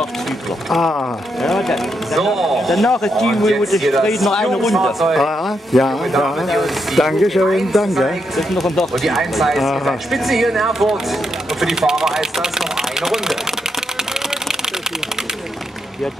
nach Zügler. Ah, Ja, dann, So. danach ist die, wo das Frieden noch eine Runde. Ah, ja, ja. Dankeschön, Eins danke. zeigt. Das ist noch ein Dach. Und die 1 heißt, ihr seid Spitze hier in Erfurt. Und für die Fahrer heißt das noch eine Runde. Die hat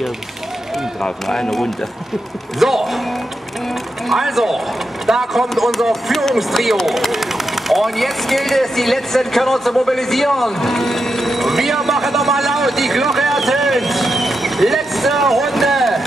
drauf, noch eine Runde. So, also, da kommt unser Führungstrio. Und jetzt gilt es, die letzten Könner zu mobilisieren. Wir machen nochmal laut, die Glocke ertönt. Letzte Runde.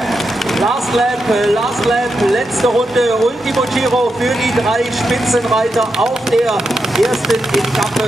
Last Lap, Last Lap, letzte Runde, Ultimo Giro für die drei Spitzenreiter auf der ersten Etappe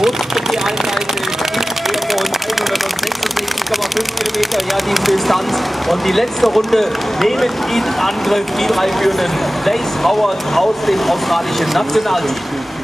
rund um die Einheit in Erfurt, 166,5 Kilometer, ja die Distanz und die letzte Runde nehmen in Angriff die drei führenden Lace Howard aus dem australischen Nationalteam,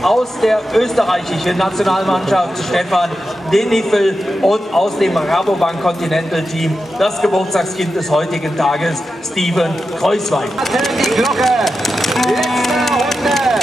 aus der österreichischen Nationalmannschaft Stefan Denifel und aus dem Rabobank Continental Team das Geburtstagskind des heutigen Tages, Steven Kreuzweig. Die Glocke. Letzte Runde.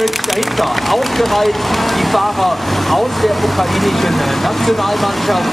Dockridge dahinter. Aufgereiht die Fahrer aus der ukrainischen Nationalmannschaft.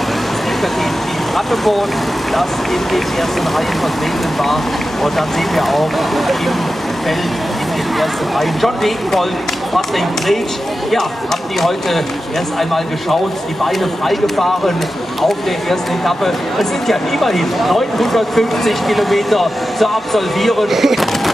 Ratteford, das in den ersten Reihen vertreten war. Und dann sehen wir auch im Feld in den ersten Reihen John Degenkolb, Patrick Gretsch. Ja, haben die heute erst einmal geschaut, die Beine freigefahren auf der ersten Etappe. Es sind ja immerhin 950 Kilometer zu absolvieren.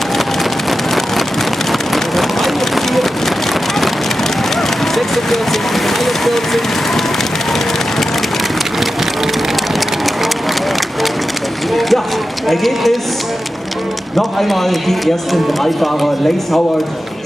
46, 43. Ja, Ergebnis. Noch einmal die ersten drei Fahrer. Lace Howard,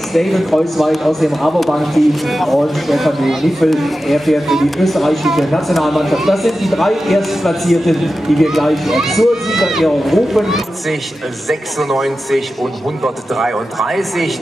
Steven Kreuzweig aus dem Rabobank-Team und Stefan Niffel. Er fährt für die österreichische Nationalmannschaft. Das sind die drei Erstplatzierten, die wir gleich zur Siegerehrung rufen. 90, 96 und 133.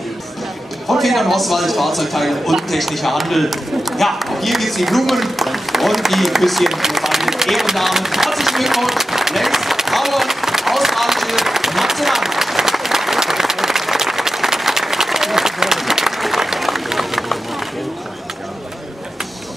Von Federn Oswald, Fahrzeugteile und technischer Handel. Ja, hier gibt es die Blumen und die Küsschen für meine Ehrendamen. Herzlichen Glückwunsch, Lex Howard, australische Nationalmannschaft.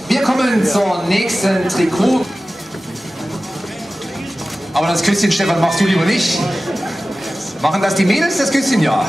Wir kommen zur nächsten Trikot. Aber das Küsschen, Stefan, machst du lieber nicht. Machen das die Mädels, das Küsschen? Ja.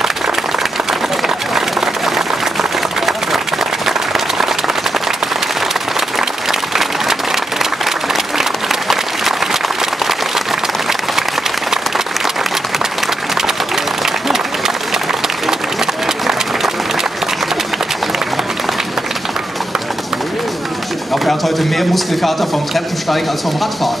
Hat heute mehr Muskelkater vom Treppensteigen als vom Radfahren.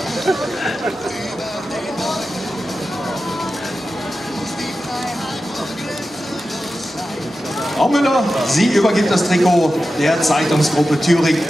Frau Müller, sie übergibt das Trikot der Zeitungsgruppe Thüringen.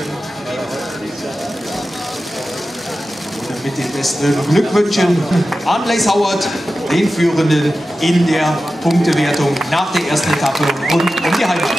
Und mit den besten Glückwünschen an Lace Howard, den Führenden in der Punktewertung nach der ersten Etappe und um die Heimat.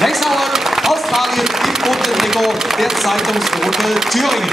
Lace Howard, Australien bunten Trikot der Zeitungsgruppe Thüringen.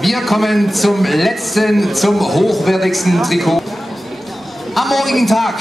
Wir kommen zum letzten, zum hochwertigsten Trikot. Am morgigen Tag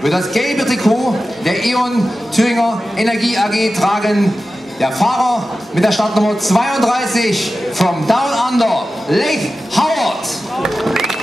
wird das gelbe Trikot der E.ON Thüringer Energie AG tragen der Fahrer mit der Startnummer 32 vom Down Under, Leif Howard.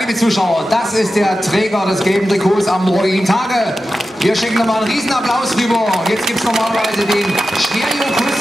Liebe Zuschauer, das ist der Träger des gelben Trikots am morgigen Tage. Wir schicken nochmal einen Riesenapplaus rüber. Jetzt gibt es normalerweise den Stereokuss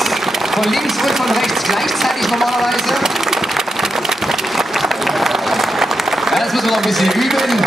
von links und von rechts gleichzeitig normalerweise. Ja, das müssen wir noch ein bisschen üben.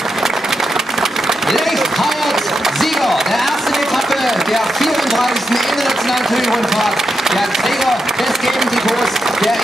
Leif Howard, Sieger der ersten Etappe der 34. Internationalen Thüringen-Rundfahrt, der Träger des gelben Trikots der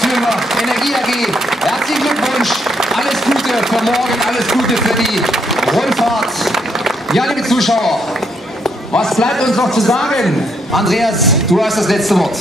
Thüringer Energie AG. Herzlichen Glückwunsch, alles Gute für morgen, alles Gute für die Rundfahrt. Ja, liebe Zuschauer, was bleibt uns noch zu sagen? Andreas, du hast das letzte Wort.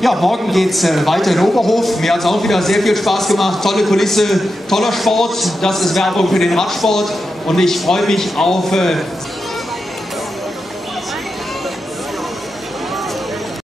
Ja, morgen geht es äh, weiter in Oberhof. Mir hat es auch wieder sehr viel Spaß gemacht. Tolle Kulisse, toller Sport. Das ist Werbung für den Radsport. Und ich freue mich auf äh,